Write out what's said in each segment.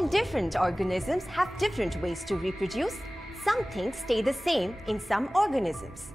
While different organisms have different ways to reproduce, some things stay the same in some organisms.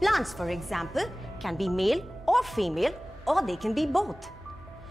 Plants, for example, can be male or female, or they can be both.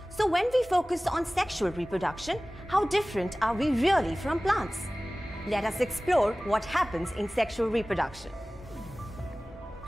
So when we focus on sexual reproduction, how different are we really from plants? Let us explore what happens in sexual reproduction.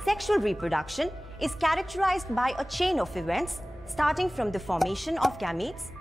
Sexual reproduction is characterized by a chain of events starting from the formation of gametes,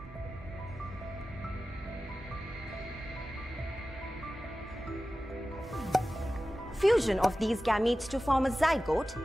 fusion of these gametes to form a zygote,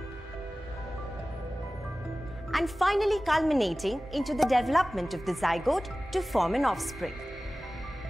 and finally culminating into the development of the zygote to form an offspring.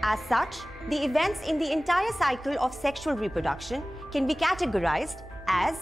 As such, the events in the entire cycle of sexual reproduction can be categorized as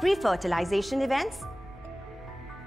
pre-fertilization events,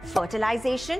fertilization,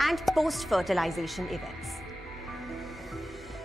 and post-fertilization events.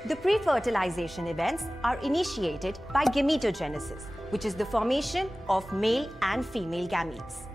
The pre-fertilization events are initiated by gametogenesis, which is the formation of male and female gametes.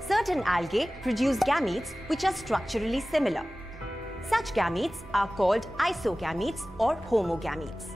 Certain algae produce gametes which are structurally similar. Such gametes are called isogametes or homogametes.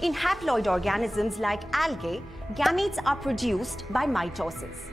In haploid organisms like algae, gametes are produced by mitosis.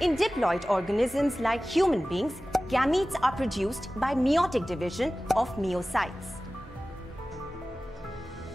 In diploid organisms like human beings, gametes are produced by meiotic division of meiocytes.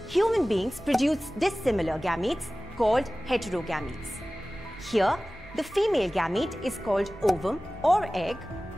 Human beings produce dissimilar gametes called heterogametes. Here, the female gamete is called ovum or egg,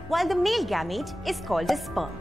while the male gamete is called a sperm.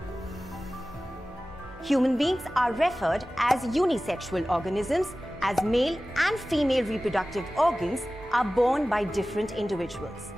Human beings are referred as unisexual organisms as male and female reproductive organs are borne by different individuals.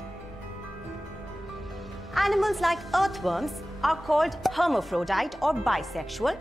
Animals like earthworms are called hermaphrodite or bisexual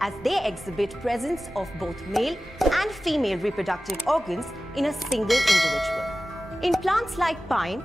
as they exhibit presence of both male and female reproductive organs in a single individual. In plants like pine,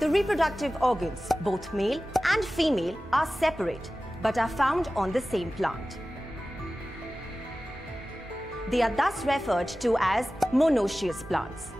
the reproductive organs, both male and female, are separate but are found on the same plant. They are thus referred to as monoecious plants.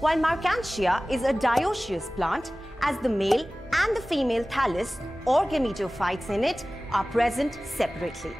While Marchantia is a dioecious plant, as the male and the female thallus or gametophytes in it are present separately.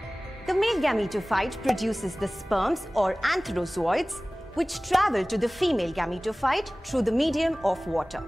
The male gametophyte produces the sperms or antherozoids, which travel to the female gametophyte through the medium of water.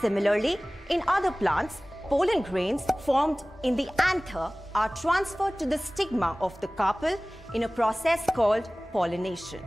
Similarly, in other plants, pollen grains formed in the anther are transferred to the stigma of the carpel in a process called pollination.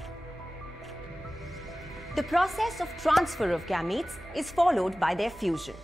The process of transfer of gametes is followed by their fusion.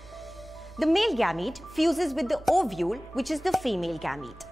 The male gamete fuses with the ovule, which is the female gamete.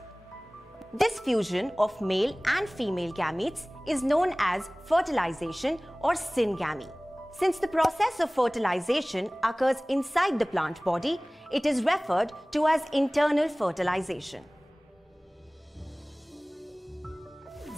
This fusion of male and female gametes is known as fertilization or syngamy. Since the process of fertilization occurs inside the plant body, it is referred to as internal fertilization.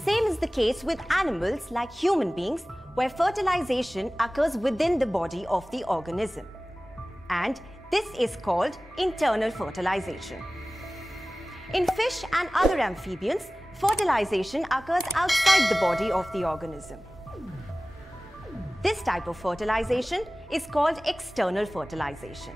Same is the case with animals like human beings where fertilization occurs within the body of the organism. And this is called internal fertilization. In fish and other amphibians, fertilization occurs outside the body of the organism. This type of fertilization is called external fertilization.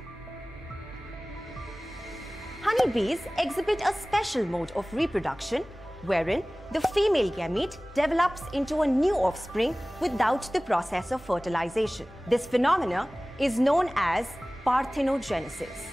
Honeybees exhibit a special mode of reproduction wherein the female gamete develops into a new offspring without the process of fertilization. This phenomena is known as parthenogenesis.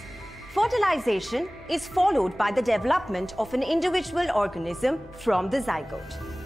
Fertilization is followed by the development of an individual organism from the zygote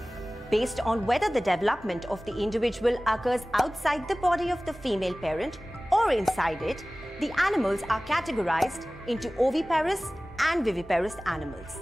based on whether the development of the individual occurs outside the body of the female parent or inside it, the animals are categorized into oviparous and viviparous animals.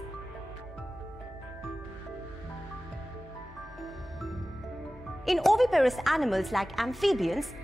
In oviparous animals like amphibians,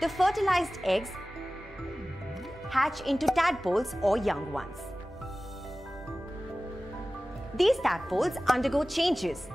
the fertilized eggs hatch into tadpoles or young ones. These tadpoles undergo changes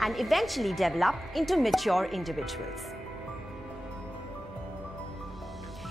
and eventually develop into mature individuals.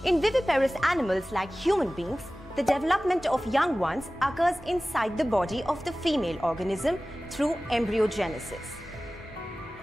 In viviparous animals like human beings, the development of young ones occurs inside the body of the female organism through embryogenesis.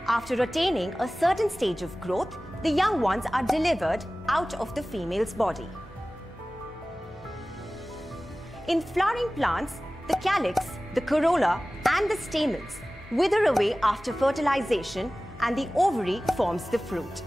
After attaining a certain stage of growth, the young ones are delivered out of the female's body. In flowering plants, the calyx, the corolla and the stamens wither away after fertilization and the ovary forms the fruit.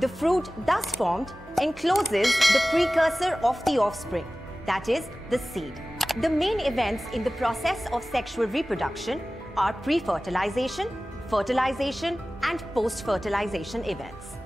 The fruit thus formed encloses the precursor of the offspring, that is, the seed. The main events in the process of sexual reproduction are pre-fertilization, fertilization and post-fertilization events.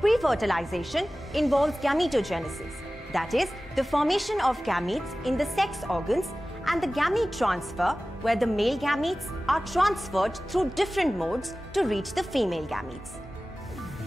Pre-fertilization involves gametogenesis, that is, the formation of gametes in the sex organs and the gamete transfer where the male gametes are transferred through different modes to reach the female gametes.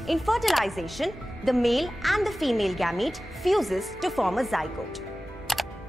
In fertilization, the male and the female gamete fuses to form a zygote.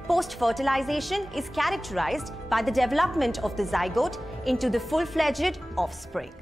Post-fertilization is characterized by the development of the zygote into the full-fledged offspring.